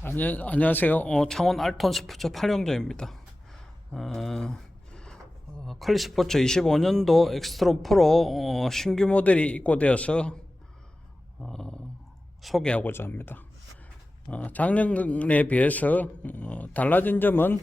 안녕, 안녕하세요. 어, 창원 알톤 스포츠 팔령자입니다. 어, 어, 컬리 스포츠 25년도 엑스트로 프로 어, 신규 모델이 입고되어서 어, 소개하고자 합니다. 어, 작년에 비해서 어, 달라진 점은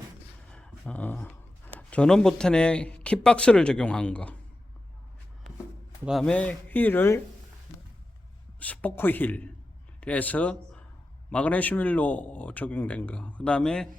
어, 전원 버튼에 킥박스를 적용한 거. 그 다음에 휠을 스포크 힐에서 마그네슘 휠로 적용된 거. 그 다음에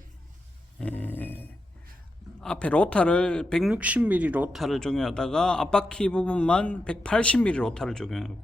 앞에 로타를 160mm 로타를 적용하다가 앞바퀴 부분만 180mm 로타를 적용하고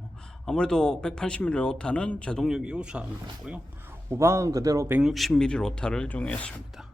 아무래도 180mm 로타는 제동력이 우수한 거고요. 후방은 그대로 160mm 로타를 적용했습니다.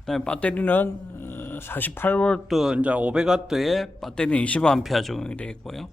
그다음에 배터리는 48V 이제 500W에 배터리는 20A 적용이 되어 있고요.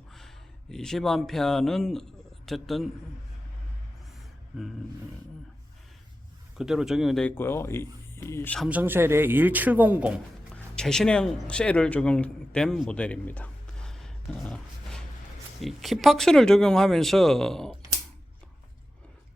20A는 어쨌든 음, 그대로 적용이 되어 있고요. 이, 이 삼성 셀의 11700 최신형 셀을 적용된 모델입니다. 어, 이 키박스를 적용하면서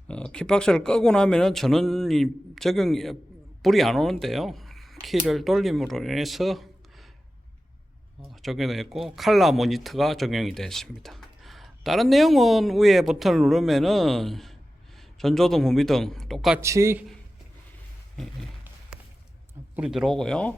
어, 키박스를 끄고 나면은 전원이 적용이 불이 안 오는데요. 키를 돌림으로 인해서 어, 적용됐고 칼라 모니터가 적용이 됐습니다. 다른 내용은 위에 버튼을 누르면은 전조등, 후미등 똑같이 예, 불이 들어오고요.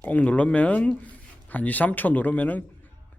꼭 누르면 한 2, 3초 누르면은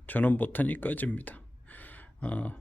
전원 버튼이 꺼집니다. 어,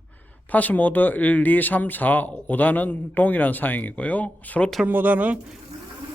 파스 모드 1, 2, 3, 4, 5단은 동일한 사양이고요. 스로틀 모드는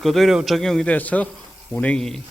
그대로 적용이 돼서 운행이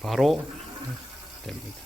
바로 됩니다.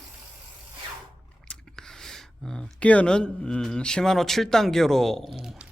어, 기어는 음, 시마노 7단 기어로 어,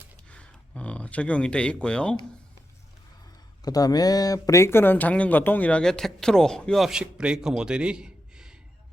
적용이 되어 있고요. 그 다음에 브레이크는 작년과 동일하게 텍트로 유압식 브레이크 모델이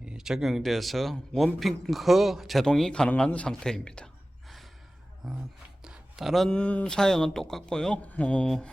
예, 적용이 돼서 원핑크 제동이 가능한 상태입니다. 어, 다른 사양은 똑같고요. 어,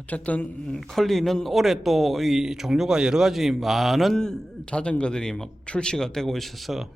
어쨌든 컬리는 올해 또 이 종류가 여러 가지 많은 자전거들이 막 출시가 되고 있어서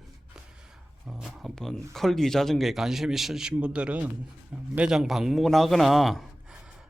어, 한번 컬리 자전거에 관심 있으신 분들은 매장 방문하거나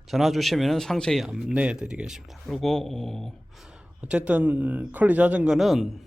전화 주시면 상세히 안내해 드리겠습니다. 그리고 어, 어쨌든 컬리 자전거는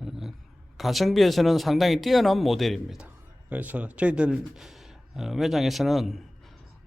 어, 가성비에서는 상당히 뛰어난 모델입니다. 그래서 저희들 어, 매장에서는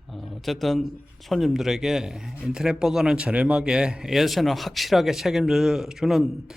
어, 어쨌든 손님들에게 인터넷보다는 저렴하게 AS는 확실하게 책임져 주는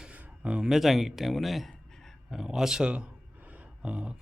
어, 매장이기 때문에 어, 와서 어,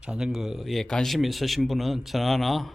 자전거에 관심 있으신 분은 전화나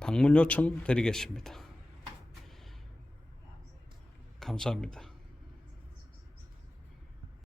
방문 요청 드리겠습니다. 감사합니다.